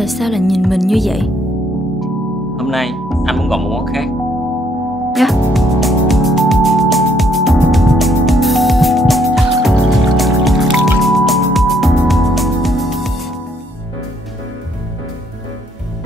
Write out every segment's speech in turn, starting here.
Tại sao lại nhìn mình như vậy? Hôm nay anh muốn gọi một món khác. Dạ.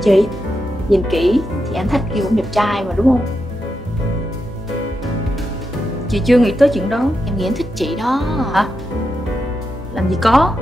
Chị, nhìn kỹ thì anh Thách kia cũng đẹp trai mà đúng không? Chị chưa nghĩ tới chuyện đó. Em nghĩ anh thích chị đó. Hả? Làm gì có?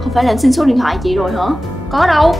Không phải là anh xin số điện thoại chị rồi hả? Có đâu.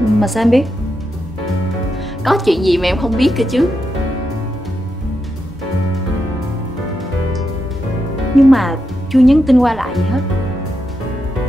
Mà sao em biết? Có chuyện gì mà em không biết cơ chứ? Nhưng mà chưa nhắn tin qua lại gì hết.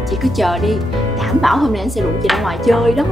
Chị cứ chờ đi Đảm bảo hôm nay anh sẽ rủ chị ra ngoài chơi đó.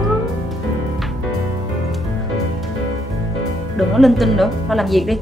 Đừng nói linh tinh nữa Thôi làm việc đi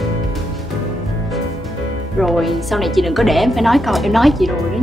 rồi sau này chị đừng có để em phải nói câu em nói chị rồi đó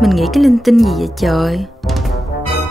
Mình nghĩ cái linh tinh gì vậy trời?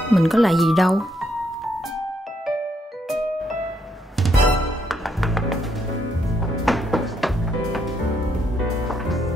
Mình có lại gì đâu.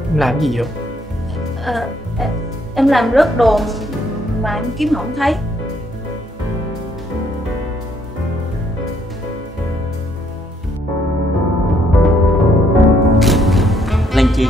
Em làm gì vậy? à, Em làm rớt đồ mà em kiếm không thấy. Lan Chi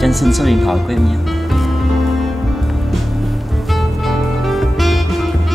Cho anh xin số điện thoại của em nha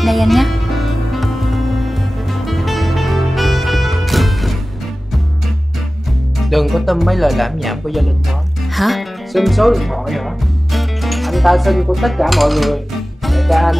Đây anh nhé. Đừng có tin mấy lời lãm nhảm của gia đình nói Hả? Xin số điện thoại hả? Anh ta xin của tất cả mọi người. Để cho anh.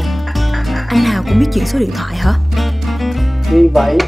Ai nào cũng biết chuyện số điện thoại hả? Vì vậy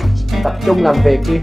tập trung làm việc đi.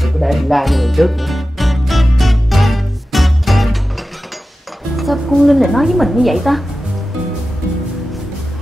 Đừng có để mình la lần trước nữa. Sao con Linh lại nói với mình như vậy ta?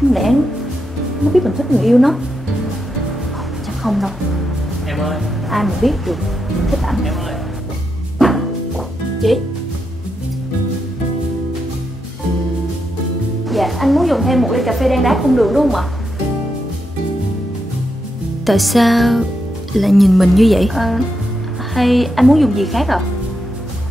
Không lẽ nó biết mình thích người yêu nó. Chắc không đâu. Em ơi. Ai mà biết được mình thích ảnh. Em ơi. Chị. Dạ anh muốn dùng thêm một ly cà phê đen đá không đường đúng không ạ? Tại sao lại nhìn mình như vậy? À, Hay anh muốn dùng gì khác à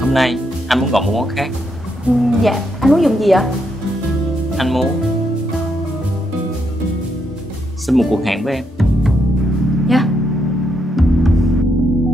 Hôm nay anh muốn gọi một món khác. Ừ, Dạ anh muốn dùng gì ạ? Anh muốn Xin một cuộc hẹn với em. Dạ.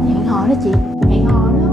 Hẹn hò đó chị. Hẹn hò đó.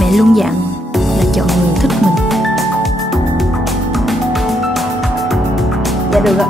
Mẹ luôn dặn là chọn người thích mình. Dạ được ạ.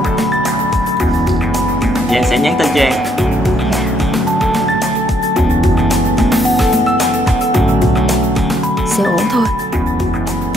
Anh sẽ nhắn tin cho em Sẽ ổn thôi.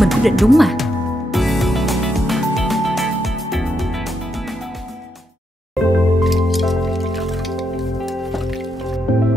Mình quyết định đúng mà.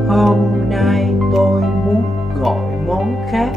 Hôm nay tôi muốn gọi món khác.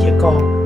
Trẻ con.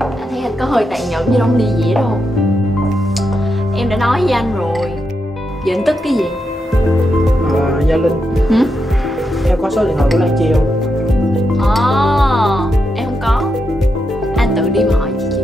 Anh thấy anh có hơi tàn nhẫn với đóng ly dĩa đâu. Em đã nói với anh rồi. Giờ anh tức cái gì? À, Gia Linh. Hử? Em có số điện thoại của Lan Chi không? ờ em không có anh tự đi mà hỏi chị chị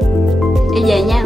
đi về nha